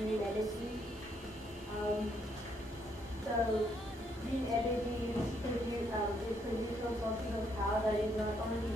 green energy. Um, so green energy is produce, um, is produced from of power that is not only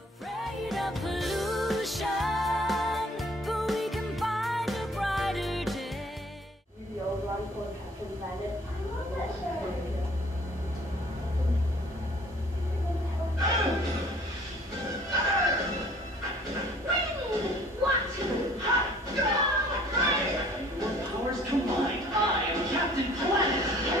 combined, I am Captain Planet. The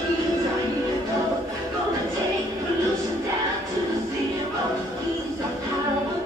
kids on the going to take pollution down to sea boys these are powerful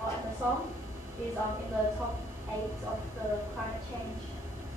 our song is um, in the top eight of the climate change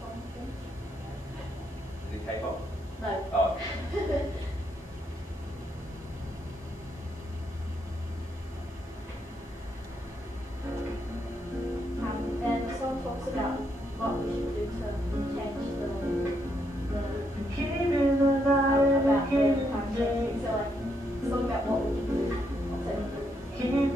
song thing. Is it K-pop?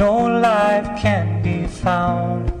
No life can be found.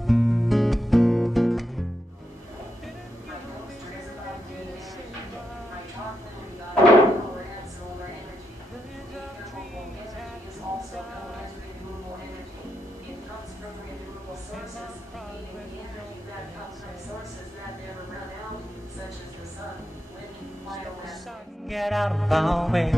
Get out of our way.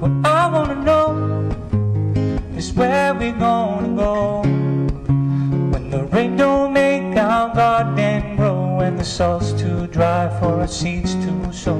What I wanna know is where we gonna go when the rain don't make our garden grow and the soil's too dry for our seeds to sow.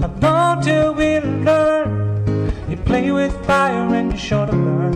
How long till we learn? You play with fire and you're sure to burn.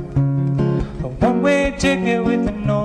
A one-way ticket with a no.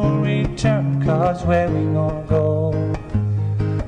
Cause where we gonna go?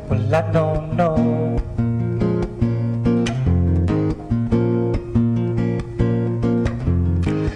Well, I don't know.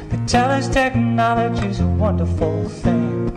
They tell us technology's a wonderful thing.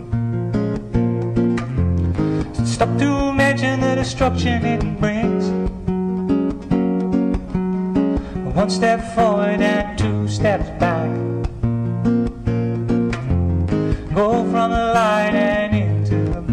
Stop to imagine the destruction it brings. One step forward and two steps back.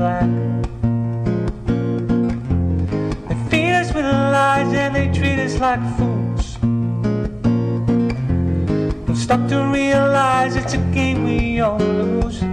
Black. They feed us with lies and they treat us like fools. Don't stop to realize it's a game we all lose.